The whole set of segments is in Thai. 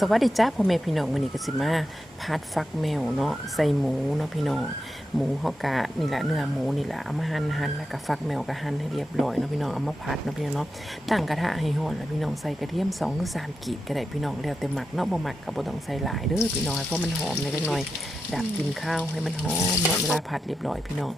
สวัสดีจ้าพ่อแม่พี่น้องมือนี้กสิมา พัดฟักแมวเนาะใส่หมูเนาะพี่น้องหมูเฮากะนี่แหละเนื้อหมูนี่แหละเอามาหั่นหั่นแล้วก็ฟักแมวก็หั่นให้เรียบร้อยเนาะพี่น้องเอามาพัดเนาะพี่น้องเนาะตั้งกระทะให้ร้อนแล้วพี่น้องใส่กระเทียม2หรือ3กีบก็ได้พี่น้องแล้วแต่หมักเนาะบ่หมักก็บ่ต้องใส่หลายเด้อพี่น้องให้เพราะมันหอมในจักหน่อยดับกินข้าวให้มันหอมเนาะเวลาผัดเรียบร้อยพี่น้อง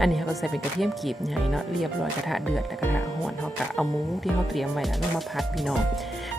อันนี้เขาก็ใส่เป็นกระเทียมกีบใหญ่เนาะเรียบร้อยกระทะเดือดแล้วกระทะห้อนเขากะเอาหมูที่เขาเตรียมไว้แล้วลงมาพัดพี่น้อง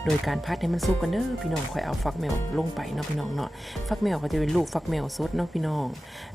โดยการพัดให้มันสุกกันเด้อพี่น้องค่อยเอาฟักแมวลงไปเนาะพี่น้องเนาะฟักแมวก็จะเป็นลูกฟักแมวสดเนาะพี่น้อง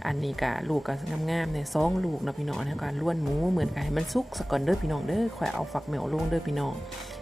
อันนี้กะลูกกะงามๆเนี่ยสองลูกเนาะพี่น้องนะการล้วนหมูเหมือนกันให้มันสุกสะกก่อนเด้อพี่น้องเด้อค่อยเอาฟักแมวลงเด้อพี่น้อง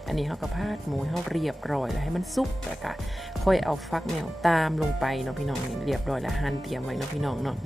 อันนี้เขาก็พาดหมูเขาเรียบร้อยแล้วให้มันสุกแล้วก็ค่อยเอาฟักแมวตามลงไปเนาะพี่น้องนี่เรียบร้อยแล้วหั่นเตรียมไว้เนาะพี่น้องเนาะ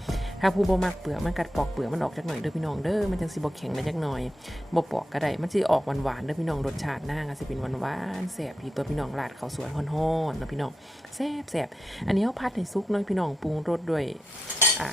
ถ้าผู้บ่มักเปลือกมันกัดปอกเปลือกมันออกจักหน่อยเด้อพี่น้องเด้อมันจังสิบ่แข็งได้จักหน่อยบ่ปอกก็ได้มันสิออกหวานๆเด้อพี่น้องรสชาติหน้าก็สิเป็นหวานๆแซ่บพี่ตัวพี่น้องราดข้าวสวยฮ้อนๆเนาะพี่น้องแซ่บแซ่บอันนี้เฮาพัดให้สุกเนาะพี่น้องปรุงรสด้วยอ่า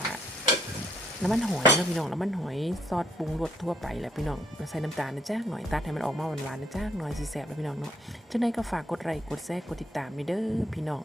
น้ำมันหอยนะพี่น้องน้ำมันหอยซอสปรุงรสทั่วไปแหละพี่น้องใส่น้ำตาลนะจ้าหน่อยตัดให้มันออกมาหวานๆนะจ้าหน่อยสีแสบแล้วพี่น้องเนาะจังไดก็ฝากกดไลค์กดแชร์กดติดตามนี่เด้อพี่น้อง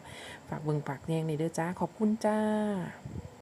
ฝากเบิ่งฝากแยงนี่เด้อจ้าขอบคุณจ้า